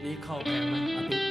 ีนี้เข้าแพงไหมอาทิตย์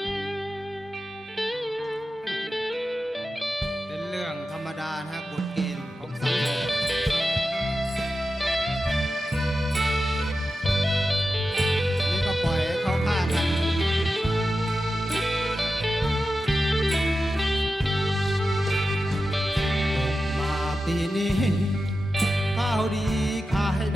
เป็นเรื่องธรรมดานะฮะกฎเกณฑ์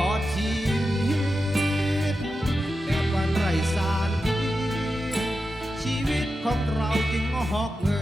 อดชีวิตแต่วันไรสารชีวิตของเราจึงหอกเงิน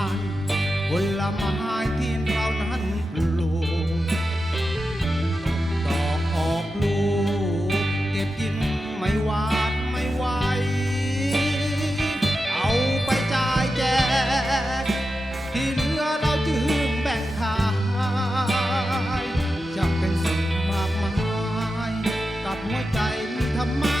come on.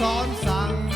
สอนสั่ง